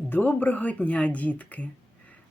Доброго дня, дітки,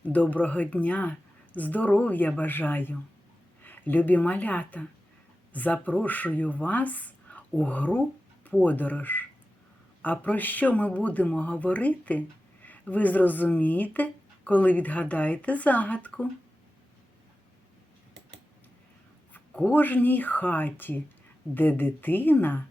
доброго дня, здоров'я бажаю. Любі малята, запрошую вас у гру подорож. А про що ми будемо говорити, ви зрозумієте, коли відгадаєте загадку. В кожній хаті, де дитина,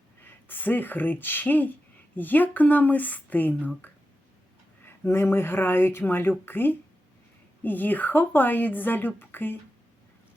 цих речей, як намистинок. Ними грають малюки, їх ховають залюбки.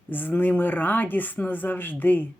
З ними радісно завжди.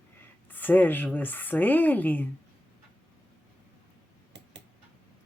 Це ж веселі.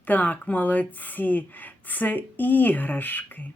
Так, молодці, це іграшки.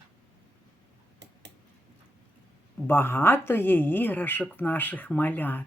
Багато є іграшок наших малят,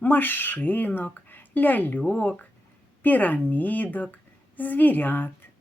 машинок, ляльок, пірамідок, звірят.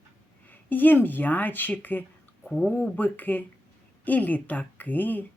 Є м'ячики, кубики і літаки.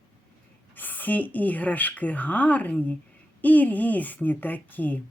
Всі іграшки гарні і різні такі.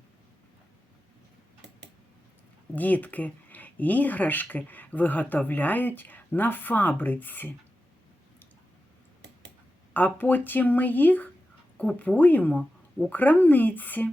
Дітки, іграшки виготовляють на фабриці, а потім ми їх купуємо у крамниці.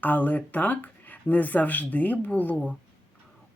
Але так не завжди було.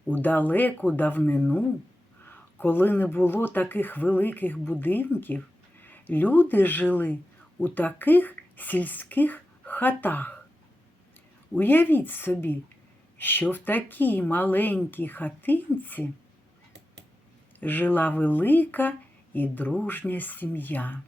У далеку давнину, коли не було таких великих будинків, люди жили у таких сільських хатах. Уявіть собі, що в такій маленькій хатинці жила велика і дружня сім'я.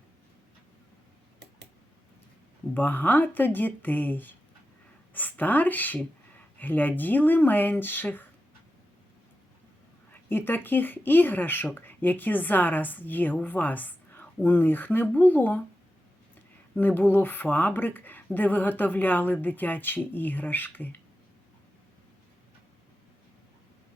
Багато дітей, старші гляділи менших. І таких іграшок, які зараз є у вас, у них не було. Не було фабрик, де виготовляли дитячі іграшки.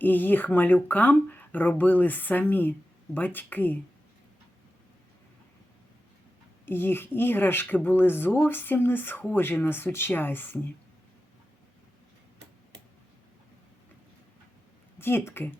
І їх малюкам робили самі батьки. Їх іграшки були зовсім не схожі на сучасні. Дітки,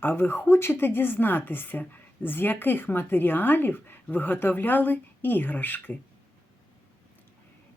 а ви хочете дізнатися, з яких матеріалів виготовляли іграшки?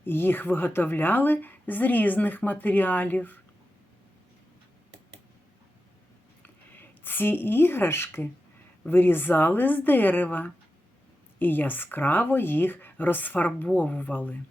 Їх виготовляли з різних матеріалів. Ці іграшки вирізали з дерева і яскраво їх розфарбовували.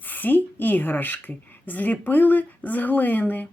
Ці іграшки зліпили з глини,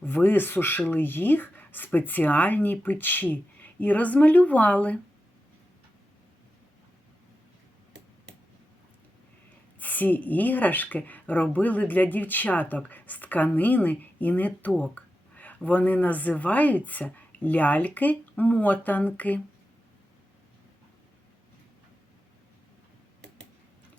висушили їх в спеціальній печі і розмалювали. Ці іграшки робили для дівчаток з тканини і ниток. Вони називаються ляльки-мотанки.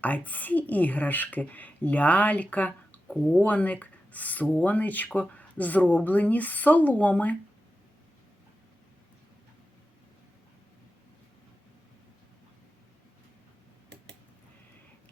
А ці іграшки лялька, коник, сонечко зроблені з соломи.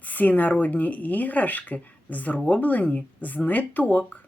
Ці народні іграшки зроблені з ниток.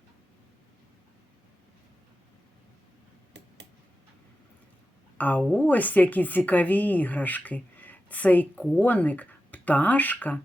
А ось які цікаві іграшки. Цей коник, пташка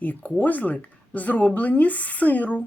і козлик зроблені з сиру.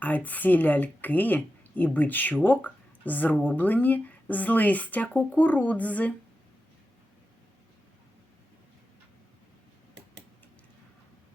А ці ляльки і бичок зроблені з листя кукурудзи.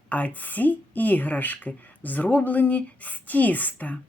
А ці іграшки зроблені з тіста.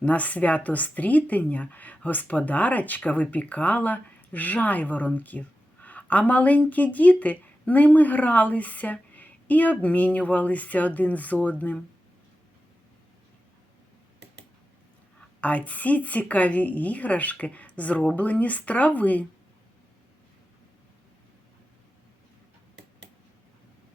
На свято стрітення господарочка випікала жайворонків, а маленькі діти ними гралися і обмінювалися один з одним. А ці цікаві іграшки зроблені з трави.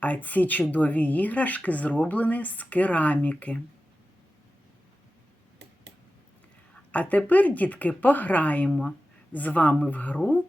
А ці чудові іграшки зроблені з кераміки. А тепер, дітки, пограємо з вами в гру,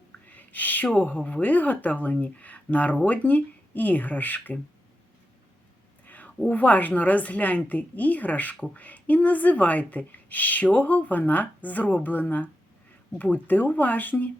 з чого виготовлені народні іграшки. Уважно розгляньте іграшку і називайте, з чого вона зроблена. Будьте уважні.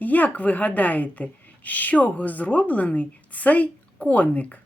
Як ви гадаєте, з чого зроблений цей коник?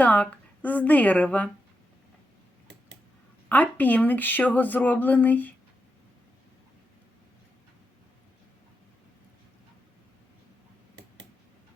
Так, з дерева. А півник з чого зроблений?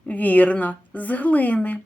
Вірно, з глини.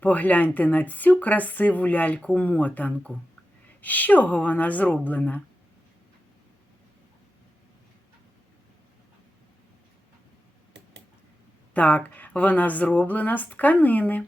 Погляньте на цю красиву ляльку-мотанку. З чого вона зроблена? Так, вона зроблена з тканини.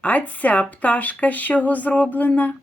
А ця пташка з чого зроблена?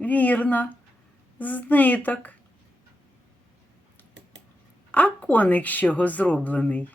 Вірно, з ниток. А коник з чого зроблений?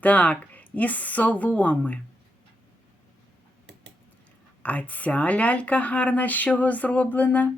Так, із соломи. А ця лялька гарна з чого зроблена?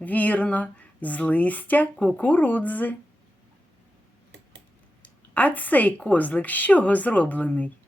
Вірно, з листя кукурудзи. А цей козлик з чого зроблений?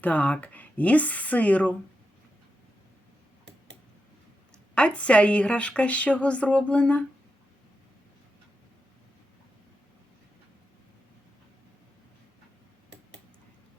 Так, із сиру. А ця іграшка з чого зроблена?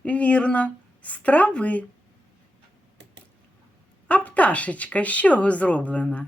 Вірно, з трави. А пташечка з чого зроблена?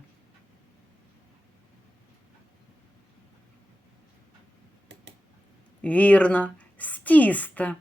Вірно, з тіста.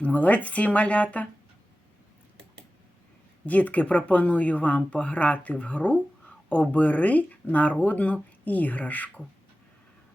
Молодці малята. Дітки, пропоную вам пограти в гру Обери народну іграшку.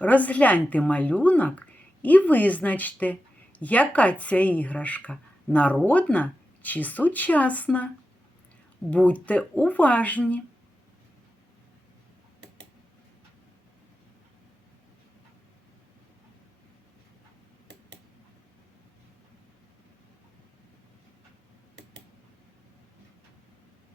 Розгляньте малюнок і визначте, яка ця іграшка народна чи сучасна. Будьте уважні.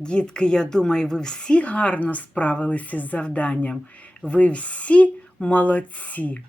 Дітки, я думаю, ви всі гарно справилися з завданням. Ви всі молодці.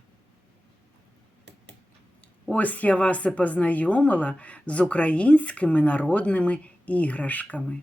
Ось я вас і познайомила з українськими народними іграшками.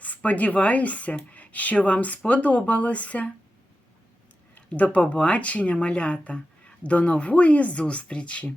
Сподіваюся, що вам сподобалося. До побачення, малята, до нової зустрічі!